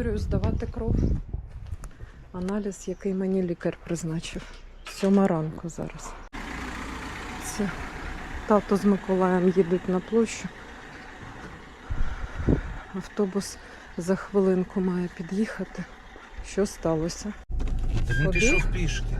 лабораторію здавати кров. Аналіз, який мені лікар призначив. Сьома ранку зараз. Це тато з Миколаєм їдуть на площу. Автобус за хвилинку має під'їхати. Що сталося? Та він Побіг? пішов пішки.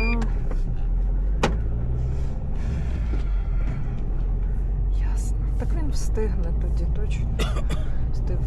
А. Ясно. Так він встигне тоді точно. Встиг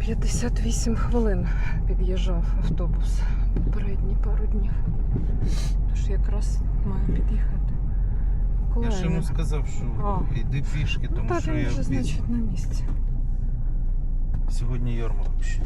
58 хвилин під'їжджав автобус попередні пару днів. Тож якраз має під'їхати. Я ж йому сказав, що А. йди пішки, Ну тому так що він я вже, пізно. значить, на місці. Сьогодні ярмарок ще.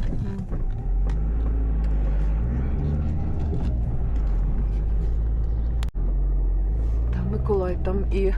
Та Миколай, там і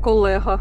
колега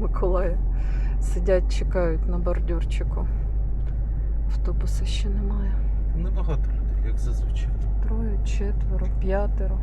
Миколая сидять, чекають на бордюрчику. Автобуса ще немає. Небагато людей, як зазвичай. Троє, четверо, п'ятеро,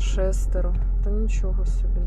шестеро. Та нічого собі.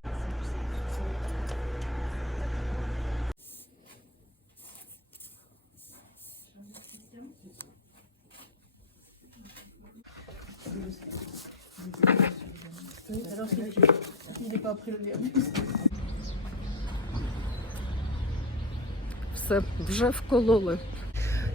Все, вже вкололи.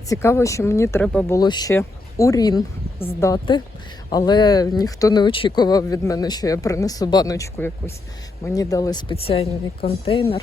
Цікаво, що мені треба було ще урін здати, але ніхто не очікував від мене, що я принесу баночку якусь. Мені дали спеціальний контейнер,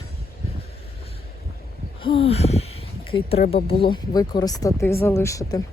який треба було використати і залишити.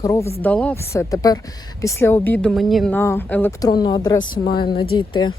Кров здала все. Тепер після обіду мені на електронну адресу має надійти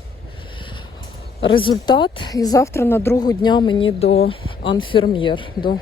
результат. І завтра на другу дня мені до анфірм'єр, до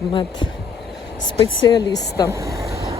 медспеціаліста.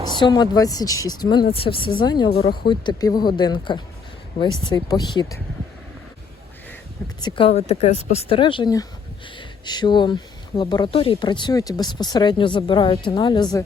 7.26. У мене це все зайняло, рахуйте, півгодинка. Весь цей похід. Так, цікаве таке спостереження, що лабораторії працюють і безпосередньо забирають аналізи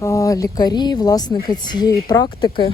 а, лікарі, власники цієї практики,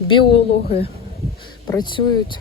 біологи працюють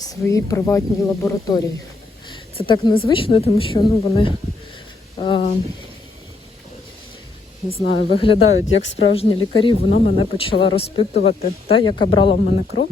в своїй приватній лабораторії. Це так незвично, тому що ну, вони а, не знаю, виглядають як справжні лікарі. Вона мене почала розпитувати. Та, яка брала в мене кров,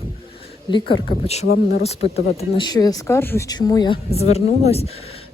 лікарка почала мене розпитувати, на що я скаржусь, чому я звернулась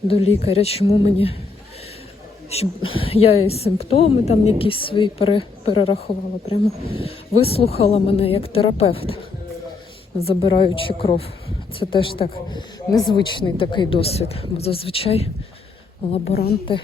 до лікаря, чому мені щоб я їй симптоми там якісь свої пере, перерахувала. Прямо вислухала мене як терапевт, забираючи кров. Це теж так незвичний такий досвід, бо зазвичай лаборанти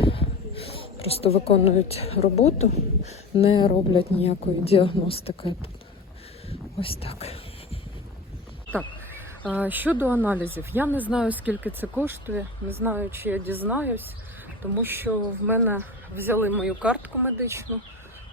просто виконують роботу, не роблять ніякої діагностики. Ось так. Так. Щодо аналізів, я не знаю, скільки це коштує, не знаю, чи я дізнаюсь, тому що в мене взяли мою картку медичну,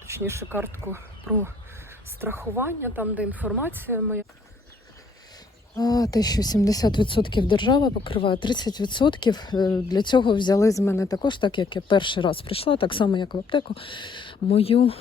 точніше, картку про страхування, там, де інформація моя. А, те, що 70% держава покриває, 30% е, для цього взяли з мене також, так як я перший раз прийшла, так само як в аптеку, мою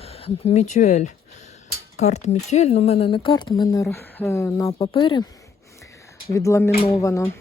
мітюель. Карт мітюель, ну, в мене не карт, у мене е, на папері відламінована.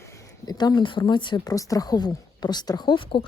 І там інформація про страхову, про страховку.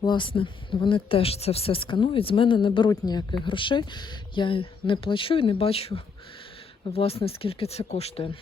Власне, вони теж це все сканують. З мене не беруть ніяких грошей. Я не плачу і не бачу, власне, скільки це коштує.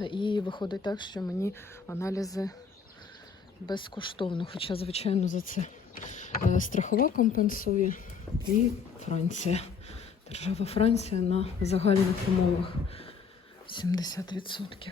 І виходить так, що мені аналізи безкоштовно, хоча, звичайно, за це е, страхова компенсує і Франція. Держава Франція на загальних умовах 70%.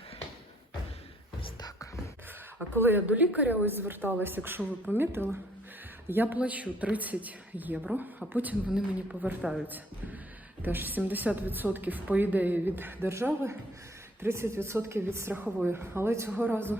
Ось так. А коли я до лікаря ось зверталась, якщо ви помітили, я плачу 30 євро, а потім вони мені повертаються. Теж 70% по ідеї від держави, 30% від страхової. Але цього разу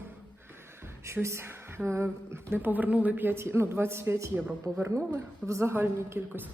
щось е, не повернули 5, ну, 25 євро повернули в загальній кількості.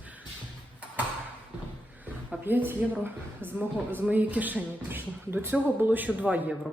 А 5 євро з, мого, з моєї кишені пішло. До цього було ще 2 євро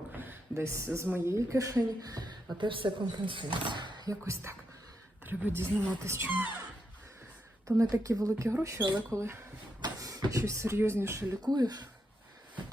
десь з моєї кишені, а те все компенсується. Якось так. Треба дізнаватись, чому. То не такі великі гроші, але коли щось серйозніше лікуєш,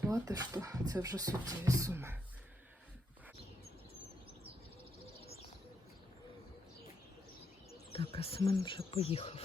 платиш, то це вже суттєві суми. Так, а Семен вже поїхав.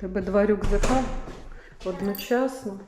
Тебе два рюкзака одночасно.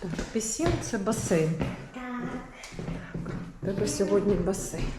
Так, пісім це басейн. Тебе сьогодні басейн.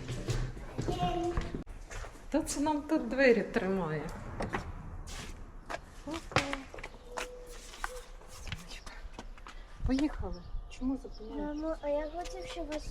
Та це нам тут двері тримає. Поїхали. Чому зупиняєш? Мамо, а я хотів, щоб вас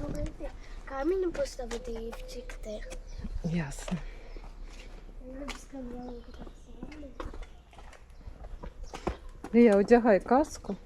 полити камінь поставити і втікти. Ясно. Я б сказала, що так. Лія, одягай каску.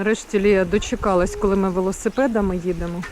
Нарешті Лія дочекалась, коли ми велосипедами їдемо.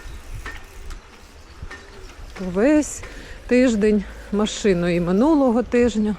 Весь тиждень машиною і минулого тижня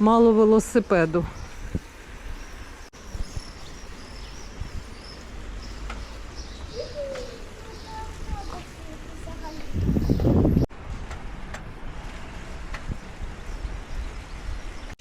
мало велосипеду.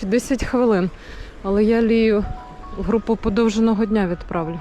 10 хвилин, але я лію в групу подовженого дня відправлю.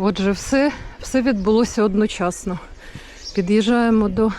Отже, все, все відбулося одночасно. Під'їжджаємо до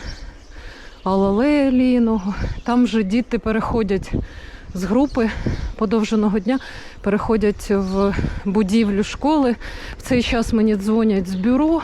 Алалея. Там вже діти переходять з групи подовженого дня, переходять в будівлю школи. В цей час мені дзвонять з бюро.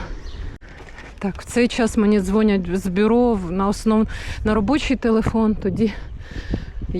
Так, в цей час мені дзвонять з бюро на основ... на робочий телефон. Тоді,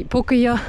поки я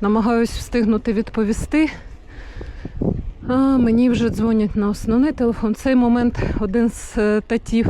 намагаюсь встигнути відповісти. А мені вже дзвонять на основний телефон. В цей момент один з е, татів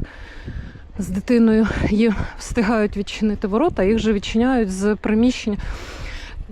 з дитиною їм встигають відчинити ворота, їх вже відчиняють з приміщення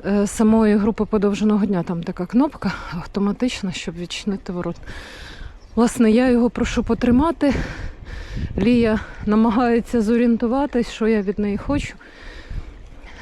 е, самої групи подовженого дня. Там така кнопка автоматична, щоб відчинити ворота. Власне, я його прошу потримати. Лія намагається зорієнтуватись, що я від неї хочу.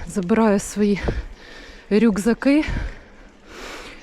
Забираю свої рюкзаки.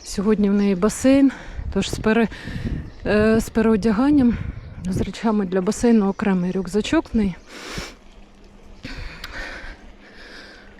Сьогодні в неї басейн, тож з, пере, е, з переодяганням, з речами для басейну окремий рюкзачок в.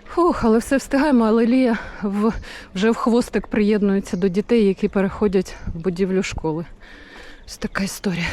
Фух, але все встигаємо, але Лія в, вже в хвостик приєднується до дітей, які переходять в будівлю школи. Ось така історія.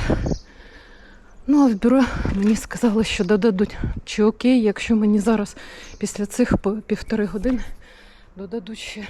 Ну, а в бюро мені сказали, що додадуть чи окей, якщо мені зараз після цих півтори години додадуть ще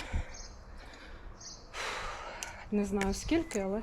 не знаю скільки, але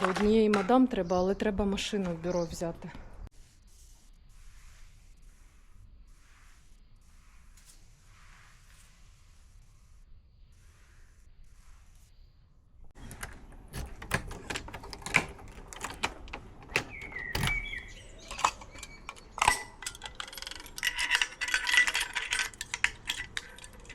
до однієї мадам треба, але треба машину в бюро взяти.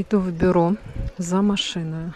Їду в бюро за машиною.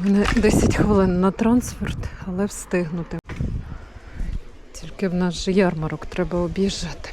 У мене 10 хвилин на трансферт, але встигнути. Тільки в нас же ярмарок треба об'їжджати.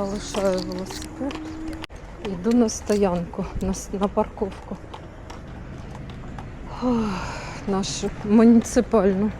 Залишаю велосипед. Йду на стоянку, на, на парковку. Нашу муніципальну.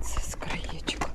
Це з краєчку.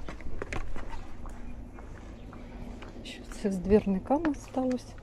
Що це з двірниками сталося?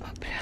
Опля.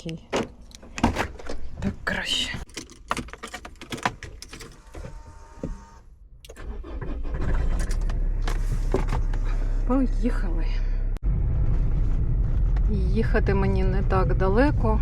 такий. Так краще. Поїхали. Їхати мені не так далеко.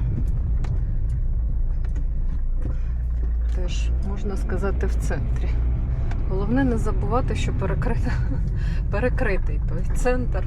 Теж, можна сказати, в центрі. Головне не забувати, що перекрита, перекритий той центр.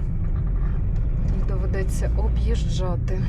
І доведеться об'їжджати.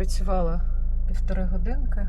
Все відпрацювала півтори годинки.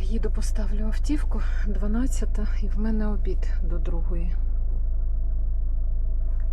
Їду поставлю автівку 12 і в мене обід до другої.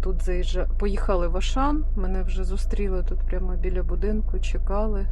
Тут заїжджа... поїхали в Ашан, мене вже зустріли тут прямо біля будинку, чекали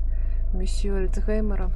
місію Альцгеймера.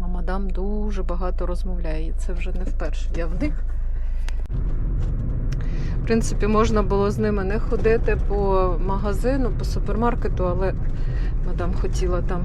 А мадам дуже багато розмовляє. Це вже не вперше. Я в них. В принципі, можна було з ними не ходити по магазину, по супермаркету, але мадам хотіла там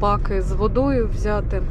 паки з водою взяти.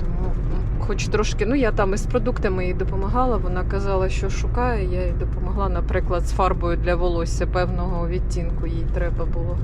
Тому, хоч трошки, ну я там із продуктами їй допомагала. Вона казала, що шукає. Я їй допомогла, наприклад, з фарбою для волосся певного відтінку їй треба було.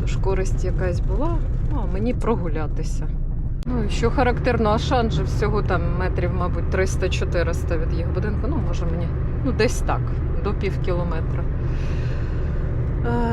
Тож користь якась була, ну, а мені прогулятися. Ну що характерно, Ашан же всього там метрів, мабуть, 300-400 від їх будинку. Ну, може мені, ну десь так, до пів кілометра.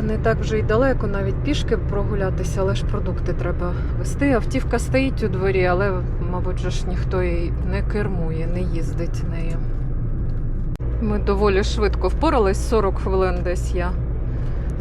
Не так вже й далеко, навіть пішки прогулятися, але ж продукти треба вести. Автівка стоїть у дворі, але, мабуть, же ж ніхто її не кермує, не їздить нею. Ми доволі швидко впорались, 40 хвилин десь я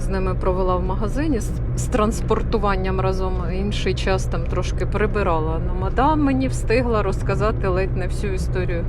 з ними провела в магазині з, транспортуванням разом. Інший час там трошки прибирала. Ну, мадам мені встигла розказати ледь не всю історію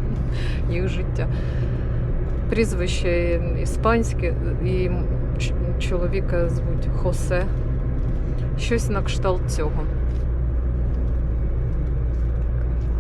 їх життя. Прізвище іспанське і чоловіка звуть Хосе. Щось на кшталт цього.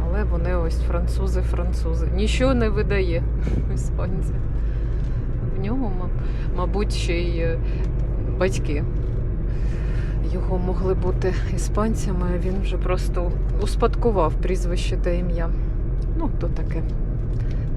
Але вони ось французи-французи. Нічого не видає іспанця. В ньому, мабуть, ще й е, батьки його могли бути іспанцями, а він вже просто успадкував прізвище та ім'я. Ну, то таке.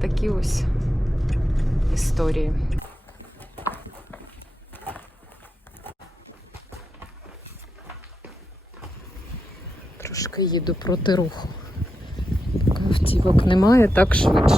Такі ось історії. Трошки їду проти руху. Автівок немає, так швидше.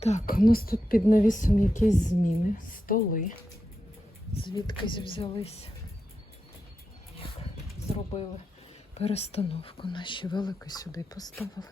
Так, у нас тут під навісом якісь зміни, столи. Звідкись взялись. Зробили перестановку. Наші велики сюди поставили.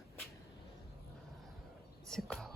Цікаво.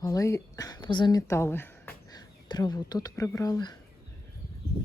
Але й позамітали. Траву тут прибрали.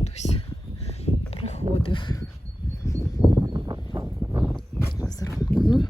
Хтось приходив. Ну,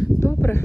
добре.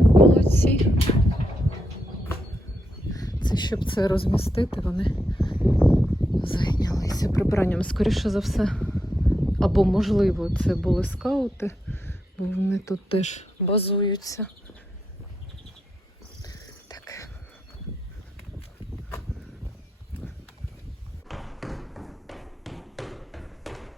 Молодці. Це щоб це розмістити, вони зайнялися прибранням. Скоріше за все, або можливо, це були скаути, бо вони тут теж базуються. Так.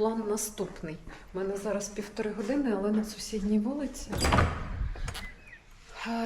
План наступний. У мене зараз півтори години, але на сусідній вулиці.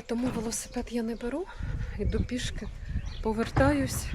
Тому велосипед я не беру, йду пішки, повертаюсь,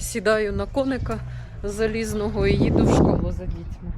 сідаю на коника залізного і їду в школу за дітьми.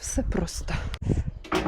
Все просто.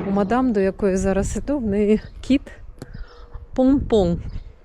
У мадам, до якої зараз іду, в неї кіт Пон-пон.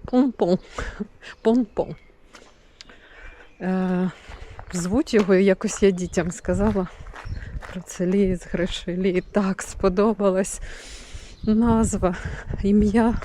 Пон-пон. Пон-пон. Звуть його, і якось я дітям сказала про це Лії з Гришею. Так сподобалась назва, ім'я.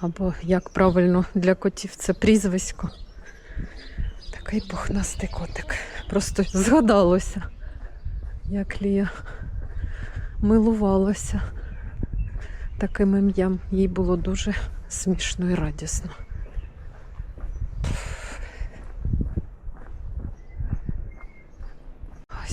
Або як правильно для котів це прізвисько. Такий пухнастий котик. Просто згадалося, як Лія милувалася таким ім'ям. Їй було дуже смішно і радісно.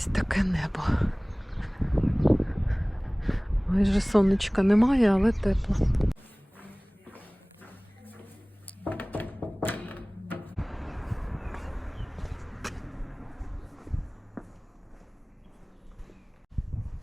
Ось таке небо. Майже сонечка немає, але тепло.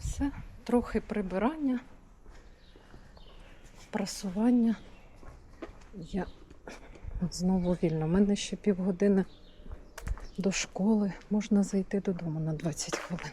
Все, трохи прибирання, прасування. Я знову вільна. У мене ще півгодини до школи. Можна зайти додому на 20 хвилин.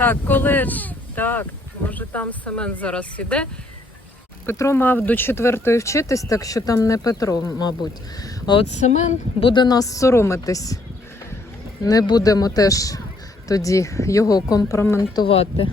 Так, коледж. Так, може там Семен зараз іде. Петро мав до четвертої вчитись, так що там не Петро, мабуть. А от Семен буде нас соромитись. Не будемо теж тоді його компроментувати.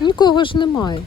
Нікого ж немає.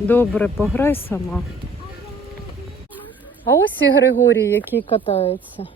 Добре, пограй сама. І Григорій, який катається.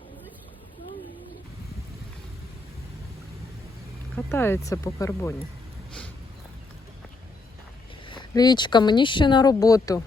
Катається по карбоні. Лічка, мені ще на роботу.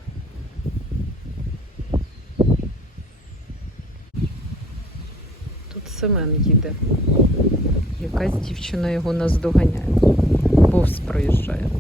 Тут Семен їде. Якась дівчина його наздоганяє. Повз проїжджає.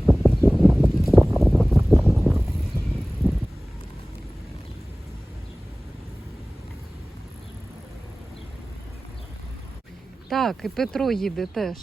Так, і Петро їде теж.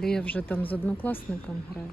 Лія вже там з однокласником грає.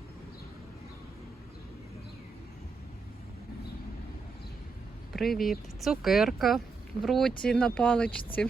Привіт. Цукерка в роті на паличці.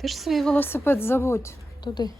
Ти ж свій велосипед заводь туди.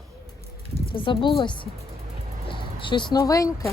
Забулася? Щось новеньке?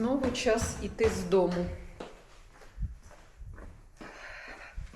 Знову час іти з дому.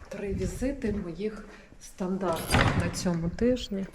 Три візити моїх стандартних на цьому тижні.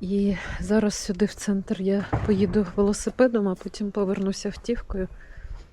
І зараз сюди в центр я поїду велосипедом, а потім повернуся автівкою.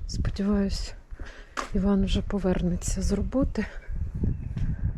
Сподіваюсь, Іван вже повернеться з роботи.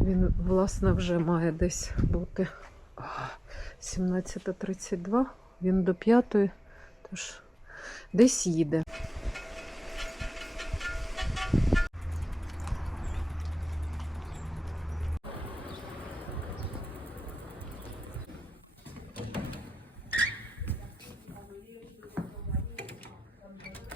Він, власне, вже має десь бути 17.32. Він до 5, тож десь їде.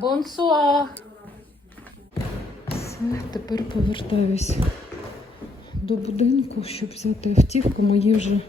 Бонсуа. Все, тепер повертаюсь до будинку, щоб взяти автівку. Мої вже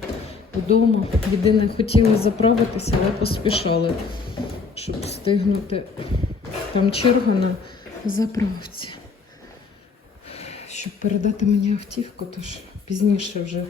вдома. Єдине, хотіли заправитися, але поспішали, встигнути. Там черга на заправці. Щоб передати мені автівку, тож пізніше вже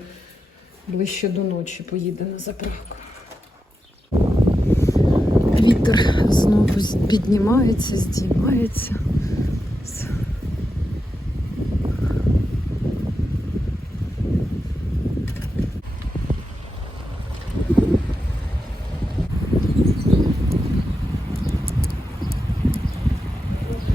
ближче до ночі поїде на заправку. Вітер знову піднімається, здіймається. З-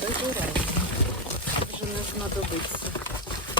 Прибираємо. Вже не знадобиться.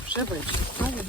Вже вечір, правильно?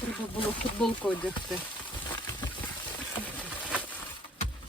Треба було одягти.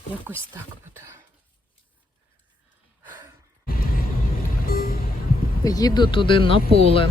Якось так буде. Їду туди на поле.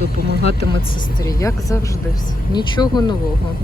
Допомагати медсестрі, як завжди. Нічого нового.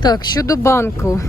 Так, щодо банку.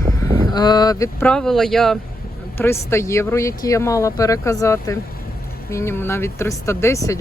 Е, Відправила я 300 євро, які я мала переказати. Мінімум навіть 310.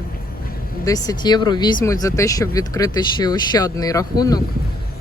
10 євро візьмуть за те, щоб відкрити ще ощадний рахунок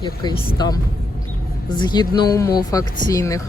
якийсь там, згідно умов акційних.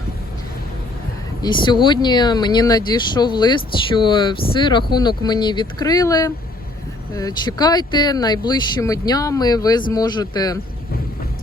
І сьогодні мені надійшов лист, що все, рахунок мені відкрили. Е, Чекайте, найближчими днями ви зможете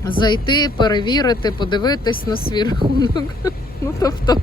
зайти, перевірити, подивитись на свій рахунок. Ну, тобто,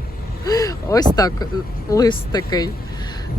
ось так, лист такий.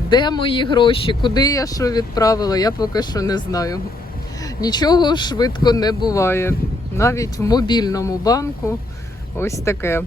Де мої гроші, куди я що відправила, я поки що не знаю. Нічого швидко не буває. Навіть в мобільному банку ось таке.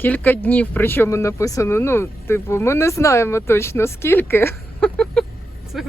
Кілька днів, причому написано, ну, типу, ми не знаємо точно скільки. Це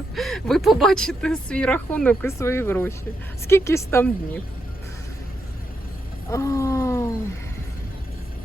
ви побачите свій рахунок і свої гроші. Скількись там днів.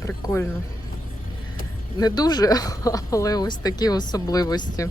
Прикольно. Не дуже, але ось такі особливості.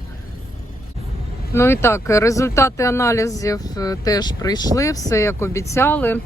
Ну і так, результати аналізів е, теж прийшли, все як обіцяли.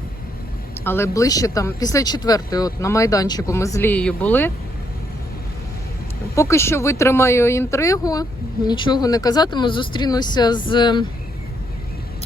Але ближче там, після четвертої, от на майданчику ми з Лією були. Поки що витримаю інтригу, нічого не казатиму. Зустрінуся з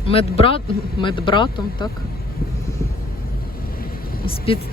медбрат, медбратом, так?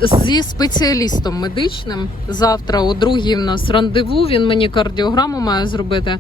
Зі спеціалістом медичним. Завтра о другій в нас рандеву, він мені кардіограму має зробити.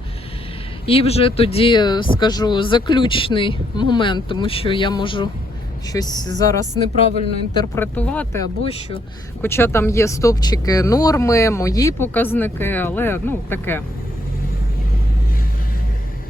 І вже тоді е, скажу заключний момент, тому що я можу щось зараз неправильно інтерпретувати або що. Хоча там є стопчики норми, мої показники, але ну таке.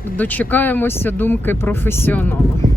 Дочекаємося думки професіонала.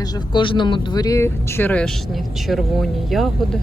Майже в кожному дворі черешні, червоні ягоди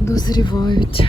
дозрівають.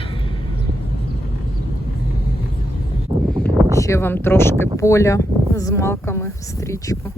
Ще вам трошки поля з маками в стрічку.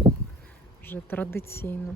Вже традиційно.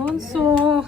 Бонсо.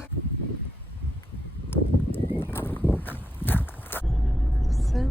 Все,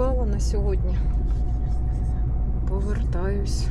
відпрацювала на сьогодні. Повертаюсь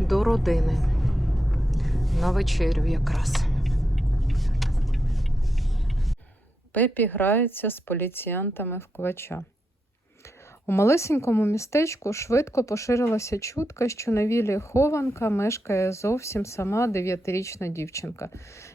до родини. На вечерю якраз. Пепі грається з поліціянтами в квача. У малесенькому містечку швидко поширилася чутка, що на вілі Хованка мешкає зовсім сама дев'ятирічна дівчинка.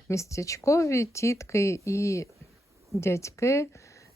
Містечкові тітки і дядьки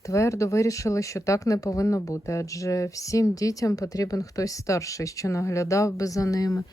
твердо вирішили, що так не повинно бути, адже всім дітям потрібен хтось старший, що наглядав би за ними.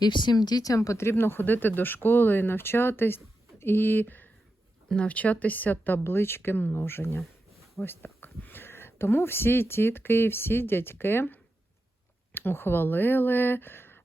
І всім дітям потрібно ходити до школи і навчатись і навчатися таблички множення. Ось так. Тому всі тітки і всі дядьки ухвалили,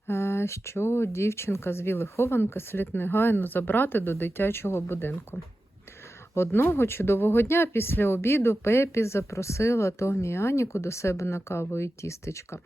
е, що дівчинка з Віли Хованки слід негайно забрати до дитячого будинку. Одного чудового дня після обіду Пепі запросила Томі і Аніку до себе на каву і тістечка.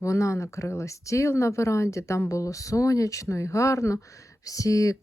Вона накрила стіл на веранді, там було сонячно і гарно. Всі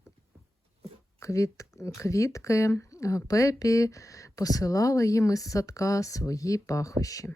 квіт... квітки е, Пепі посилала їм із садка свої пахощі.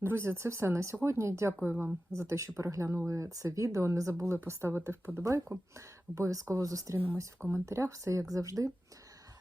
Друзі, це все на сьогодні. Дякую вам за те, що переглянули це відео. Не забули поставити вподобайку. Обов'язково зустрінемось в коментарях. Все як завжди.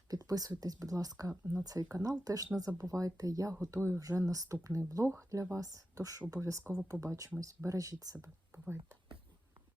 Підписуйтесь, будь ласка, на цей канал. Теж не забувайте. Я готую вже наступний влог для вас. Тож обов'язково побачимось. Бережіть себе. Бувайте!